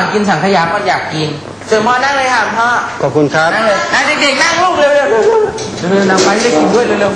อนกินสังขยาก็อยากกินเชิญพ่อนั่งเลยค่ะพ่อขอบคุณครับ นั่งเลยนั่งเด็กๆนั่งลูกเร็วๆเร็วๆเร็วๆนำไปได้กินด้วยเร็ว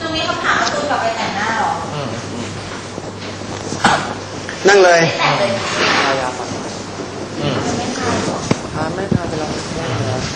ตรงนี้เขาถามว่าคุณกลับไปแต่งหน้าเหรอนั่งเลยแต่งเลยๆ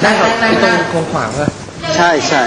นั่งนั่งนั่งนั่งคงขวางเลยใช่ใช่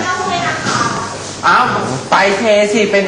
อ้าวไปเทสิเป็น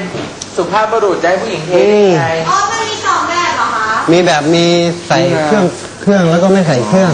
สุภาพบุรุษจะให้ผู้หญิงเทได้ไงอ๋อมันมีสองแบบเหรอคะ มีแบบมีใส่เครื่อง เครื่องแล้วก็ไม่ใส่เครื่อง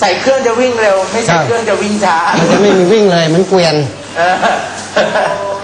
ใส่เครื่องจะวิ่งเร็ว ไม่ใส่เครื่องจะวิ่งช้ามันจะไม่มีวิ่งเลยมันเกวียนเออ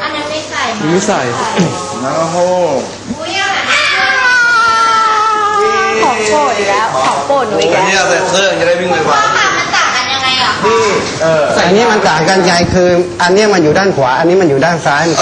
อันนั้นไม่ใส่าไม่ใส่น้โหอุ้ยอาหารของโปรดอีกแล้วของโปรดหนูอีกแล้วเนี่ยใส่เครื่องจะได้วิ่งเร็วพ่อค่ะมันต่างกันยังไงเหรอคะนี่เอออันนี้มันต่างกันไงคืออันเนี้ยมันอยู่ด้านขวา อันนี้มันอยู่ด้านซ้ายมัน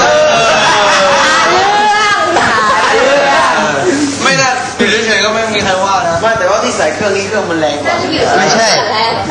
ส่เครื่องนี้เครื่องมันแรงกว่า ไม่ใช่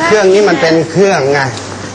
เครื่องนี้มันเป็นเครื่องไง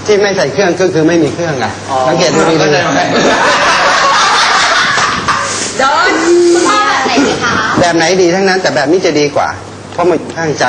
ที่ไม่ใส่เครื่องก็คือไม่มีเครื่องไงสังเกตดูดีเข้าใจไหมโดนคุณพ่อแบบไหนดีคะๆแบบไหนดีทั้งนั้น แต่แบบนี้จะดีกว่า เพราะมันข้างใจ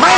ไม่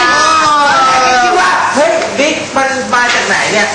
คิดว่าเฮ้ยบิ๊กมันมาจากไหนเนี่ย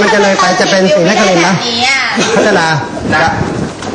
มันจะเลยไปจะเป็นสีนครินทร์นะแบบนี้อะพัฒนานะ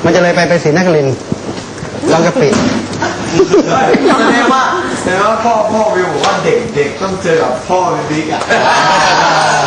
มันจะเลยไปเป็นสีนครินทร์ลองกะปิแสดงว่าแสดงว่าพ่อพ่อวิวบอกว่าเด็กเด็กต้องเจอกับพ่อเป็นบิ๊กอะ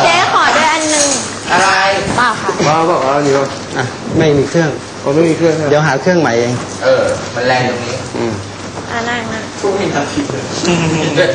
เจ๊ขอด้วยอันหนึงอะไรเปล่าค่ะมาบอกว่านี่ก็อะไม่มีเครื่องผมไม่มีเครื่องเดี๋ยวหาเครื่องใหม่เองเออมันแรงตรงนี้อืมอ่านั่งนั่งพวกมีทันทีเลย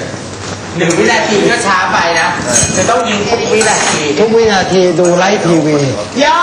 หนึ่งวินาทีก็ช้าไปนะ จะต้องยิงทุกวินาทีทุกวินาทีดูไลฟ์ทีวียอ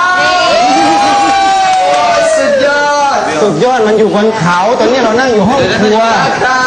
ดสุดยอดสุดยอดมันอยู่บนเขาตอนนี้เรานั่งอยู่ห้องครัวนะ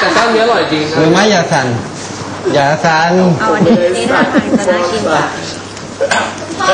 แต่ก้านนี้อร่อยจริงหรือไม่อย่าสั่นอย่าสั่นเอาอันนี้นี่ท่าทางจะน่ากินกว่าพ่อ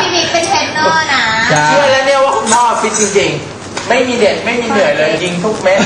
พี่บิ๊กเป็นเทรนเนอร์นะจ้าเชื่อแล้วเนี่ยว่าคุณพ่อฟิตจริงๆ ไม่มีเด็ดไม่มีเหนื่อยเลยยิงทุกเม็ด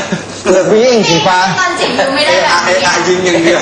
เลือกวิ่งสีฟ้าตอนจิ๋วดูไม่ได้แบบไอ้นี้อายิงอย่างเดียว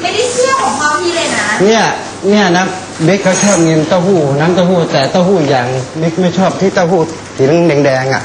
ไม่ได้เชื่อของพ่อพี่เลยนะ เนี่ย เนี่ยนะเบคเขาชอบกินเต้าหู้น้ำเต้าหู้แต่เต้าหู้อย่างเบคไม่ชอบที่เต้าหู้สีแดงๆอะ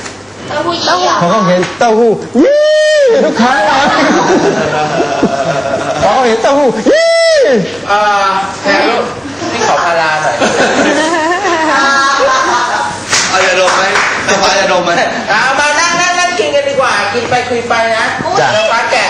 เต้าหู้ยี่ห้อพอเขาเห็นเต้าหู้ยี่ทุกครั้งเลยพอเขาเห็นเต้าหู้ยี่เอ่อแทนลูกนี่ขอพาราหน่อย เอาอย่าดมไหมจะพาอย่าดมไหม เอามานั่งนั่งนั่งกินกันดีกว่า กิน ไปคุยไปนะจ้ะเดี๋ยวป้าแกะ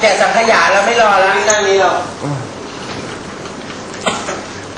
แกะสังขยาแล้วไม่รอแล้วนั่งนี้เรา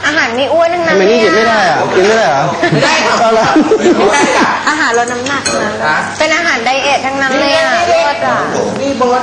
อาหารไม่อ้วนทั้งนั้ทำนไมนี่หยิบไม่ได้อะกินไม่ได้เหรอไม่ได้ครับเอาละไม่ได้ค่ะ อาหารลดน้ำหนักนะฮะ เป็นอาหารไดเอททั้งนั้นนี่เลยอะนี่โคตรอะนี่โบท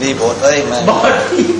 นี่โบสเอ้ยมาโบท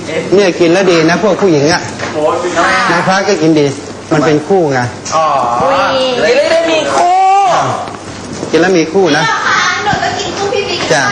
เอ็นเนี่ยกินแล้วดีนะพวกผู้หญิงอะโบทพี่น้องนางฟ้าก็กินดี มันเป็นคู่ไงอ๋อเลยได้มีคู่ กินแล้วมีคู่นะ หนูก็กินคู่พี่บิ๊ก จ้ะ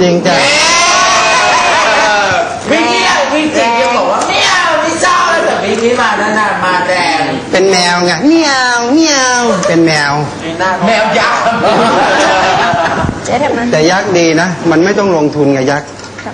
จริงจ้ะวิ่งเที่ยววิ่งจริงยังบอกว่าไม่เอาไม่ชอบแต่วิ่งนี้มาแล้วนะมาแรงเป็นแมวไงเมียวเมียวเป็นแมวแมวยักษ์เจ๊ทำนั้นแต่ยักษ์ดีนะ มันไม่ต้องลงทุนไงยักษ์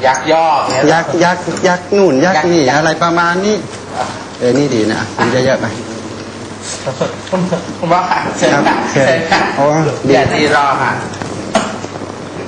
ยักษ์ยอกเนี่ยยักษ์ยักษ์ยักษ์นู่นยักษ์นี่อะไรประมาณนี้เออนี่ดีนะกินเยอะๆไปผมว่าค่ะเชิญครับค่ะเชิญเชิญค่ะอ๋อดีอย่าดีรอค่ะ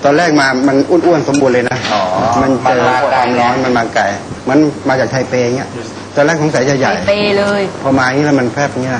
ตอนแรกมามันอ้วนๆสมบูรณ์เลยนะอ๋อมันเจอมันมาคไกลวามร้อนมันมาไกลมันมาจากไทเปเงี้ยตอนแรกสงสัยจะใหญ่ เปเลยพอมาอย่างนี้แล้วมันแฟบเงี้ย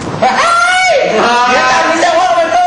เดี๋ยวตามนี้จะว่ามันก็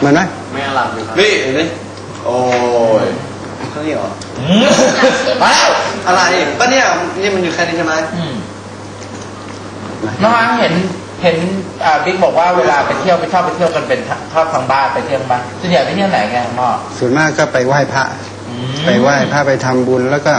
เหมือนไหมนี่เห็นไหมโอ้ยเขานี่เหรอมาแล้วอะไรก็เนี่ยนี่มันอยู่แค่นี้ใช่ไหมน้องอังเห็น เห็นอ่าบิ๊กบอกว่าเวลาไปเที่ยวไปชอบไปเที่ยวกันเป็นชอบทางบ้านไปเที่ยวบ้านส่วนใหญ่ไปเที่ยวไหนไงพ่อส่วนมากก็ไปไหว้พระไปไหว้พระไปทำบุญแล้วก็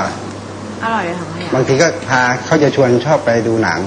อร่อยเลยค่ะพ่อบางทีก็พาเขาจะชวนชอบไปดูหนัง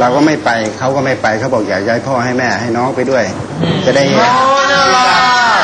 เราก็ไม่ไปเขาก็ไม่ไปเขาบอกอยากย้ายพ่อให้แม่ให้น้องไปด้วย จะได้โอ้น่ารัก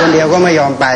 คนเดียวก็ไม่ยอมไป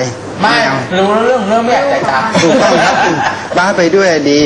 ไม่เอารู้เรื่องเรื่องไม่อยากจ่ายตังค์ถูกต้องครับป้าไปด้วยดี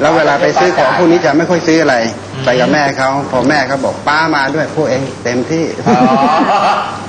แล้วเวลาไปซื้อของพวกนี้จะไม่ค่อยซื้ออะไร ไปกับแม่เขาพอแม่เขาบอกป้ามาด้วยพวกเองเต็มที่อ๋อ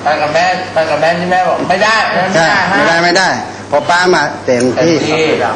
ไปกับแม่ไปกับแม่ที่แม่บอกไม่ได้ไม่ใช่ได้ไม่ได้ไม่ได้ พอป้ามาเต็มเต็มที่ที่แล้ว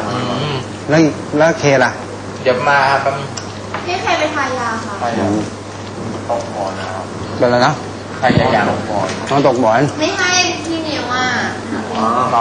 แล้วเคล่ะเคเดี๋ยวมาแป๊บพี่ใครไปทายาคะใครอะต้องพอนะครับเป็นอะไรนะใครจะอยากพอนอนตกหมอนไม่ใช่พี่นิวอะอ๋อหม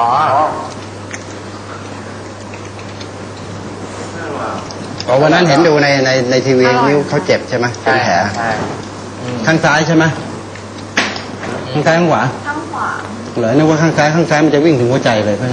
ออ๋อวันนั้นเห็นดูในในในทีวีนิ้วเขาเจ็บใช่ไหมเป็นแผลใช่อืมข้างซ้ายใช่ไหมข้างซ้ายข้างขวาข้างขวาเหรอนึกว่าข้างซ้ายข้างซ้ายมันจะวิ่งถึงหัวใจเลยเพื่อน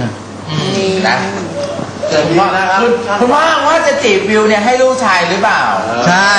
อืมนะเกิดพ่อคุณคุณพ่อว่าจะจีบวิวเนี่ยให้ลูกชายหรือเปล่า ใช่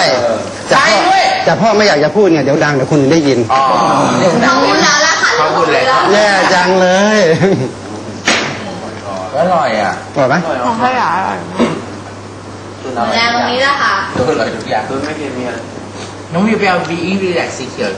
แต่พ่อใช่ด้วยแต่พ่อไม่อยากจะพูดไงเดี๋ยวดังเดี๋ยวคนอื่นได้ยินอ๋อเขาพูดแล้วละค่ะเขาพูดเลยแย่จังเลยอร่อยอะบอกไหมของขยะ แรงตรงนี้ละค่ะดูอร่อยทุกอย่างตัวไม่กินเมียน้องวิวไปเอาบีอิงรีแลกสีเขียว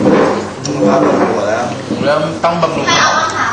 สุขภาพปวดหัวแล้วเริ่มต้องบำรุงใครเอาบ้างคะ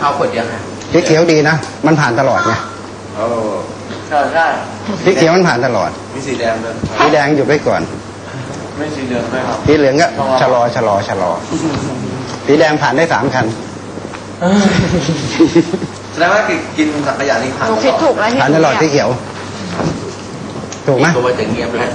เอาขวดเดียวค่ะพริกเขียวดีนะ มันผ่านตลอดไงโอ้ใช่ใช่พริกเขียวมันผ่านตลอด มีสีแดงด้วยสีแดงหยุดไว้ก่อน ไม่สีเหลืองด้วยครับสีเหลืองก็ชะลอชะลอชะลอสีแดงผ่านได้สามคันแสดงว่ากินสังขยานี่ผ่านหนูคิดถูกแล้วที่ผ่านตลอดสีเขียว ถูกไหมตัวจะเงียบเลย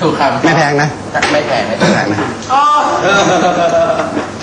ถูกคำไม่แพงนะ ไม่แพงไม่ไม่แพแพงงนะอ๋อ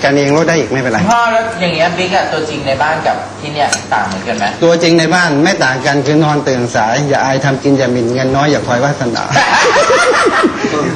กันเองลดได้อีกไม่เป็นไรพ่อแล้วอย่างเงี้ยบิ๊กอะตัวจริงในบ้านกับที่เนี่ยต่างเหมือนกันไหมตัวจริงในบ้านไม่ต่างกันคือนอนตื่นสาย อย่าอายทำกินอย่าหมิ่นเงินน้อยอย่าคอยวาสนา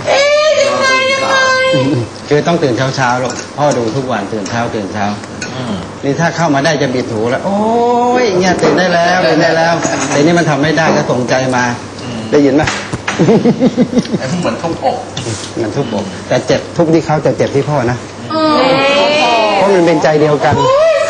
เอ๊ะยังไงยังไงคือต้องตื่นเช้าเช้าๆลูกพ่อดูทุกวันตื่นเช้าตื่นเช้าอืมนี่ถ้าเข้ามาได้จะบิดหูแล้ว โอ้ยเงี้ยตื่นได้แล้วตื่นได้แล้วแต่นี่มันทำไม่ได้ก็ส่งใจมาอืม ได้ยินไหมเหมือนทุบอกมันทุบอก แต่เจ็บทุกที่เขาแต่เจ็บที่พ่อนะอืมเพราะมันเป็นใจเดียวกัน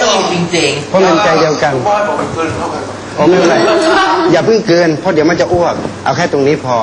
สนุกจริงเพราะมันใจเดียวกันพ่อบอกเป็นคืนเข้าไปโอ้ไม่เป็นไรอย่าเพิ่งเกินเพราะเดี๋ยวมันจะอ้วก เอาแค่ตรงนี้พอ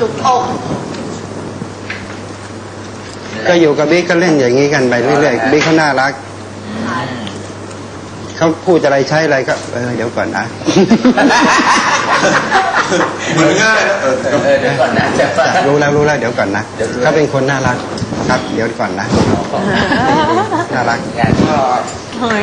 จุกอกๆก็อยู่กับบิ๊กก็เล่นอย่างนี้กันไปเรื่อยๆบิ๊กเขาน่ารักอืม เขาพูดอะไรใช้อะไรก็เออเดี๋ยวก่อนนะเหมือนง่ายนะเออเออเดี๋ยวก่อนนะจะฟังรู้แล้วรู้แล้วเดี๋ยวก่อนนะเดี๋ยวรู้เขาเป็นคนน่ารักครับ เดี๋ยวก่อนนะน่ารักงานชอบ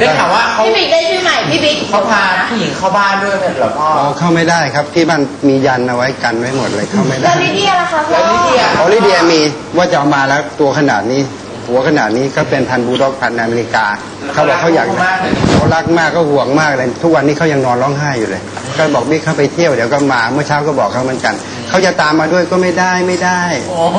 ได้ข่าวว่าเขาพี่บิ๊กได้ชื่อใหม่พี่บิ๊กเขาพาผู้หญิงเข้าบ้านด้วยเหรอพ่ออ๋อเข้าไม่ได้ครับที่บ้านมียันเอาไว้กันไว้หมดเลยเข้าไม่แล้ได้วลิเดียล่ะคะพ่แล้วลิเดียออลิเดียมีว่าจะเอามาแล้วตัวขนาดนี้ หัวขนาดนี้ก็เป็นพันธุ์บูลด็อกพันธุ์อเมริกา เขาบอกเขาอยากมากเลยเขารักมากก็ห่วงมากเลย ทุกวันนี้เขายังนอนร้องไห้อยู่เลย ก็บอกบิ๊กเขาไปเที่ยวเดี๋ยวก็มาเมื่อเช้าก็บอกเขาเหมือนกัน เขาจะตามมาด้วยก็ไม่ได้ไม่ได้โอ้โห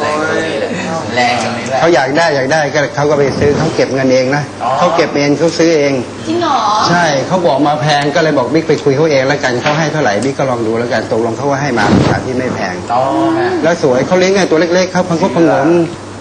แรงตรงนี้เลยแรงตรงนี้แหละเขาอยากได้อยากได้ก็เขาก็ไปซื้อเขาเก็บเงินเองนะอ๋อเขาเก็บเองเขาซื้อเองจริงเหรอใช่เขาบอกมาแพงก็เลยบอกบิ๊กไปคุยเขาเองแล้วกันเขาให้เท่าไหร่บิ๊กก็ลองดูแล้วกันตกลงเขาว่าให้มาราคาที่ไม่แพงน้องฮะแล้วสวยเขาเลี้ยงไงตัวเล็กๆเขาพังก็พังงม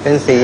เป็นสี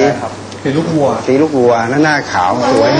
สีลูกวัวสีลูกวัวแล้วหน้าขาวสวย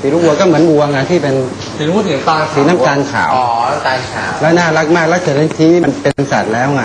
สีลูกวัวก็เหมือนวัวไงที่เป็นสีลูกสีตาสีน้ำตาลขาวอ๋อตาขาวแล้วน่ารักมากแล้วแต่ทีนี้มันเป็นสัตว์แล้วไง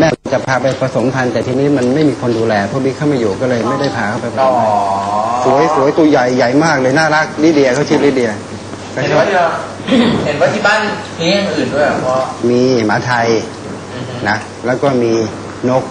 แม่จะพาไปผสมพันธุ์แต่ทีนี้มันไม่มีคนดูแลเพราะบิ๊กเขาไม่อยู่ก็เลยไม่ได้พาเขาไปผสอ๋อมพันธุ์สวยสวยตัวใหญ่ใหญ่มากเลยน่ารักลิเดียเขาชื่อลิเดียก็เห็นชอว่าบเห็นว่าที่บ้านมีอย่างอื่นด้วยเหรอพ่อมีหมาไทยอือฮึนะ แล้วก็มีนก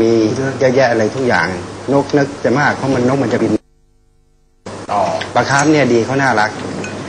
มีเยอะแยะอะไรทุกอย่าง นกนึกจะมากเพราะมันนกมันจะบินอ๋อปลาคาร์ฟเนี่ยดีเขาน่ารัก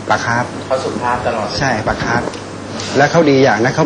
ปลาคาร์ฟเขาสุภาพตลอด ใช่ปลาคาร์ฟแล้วเขาดีอย่างนะเขา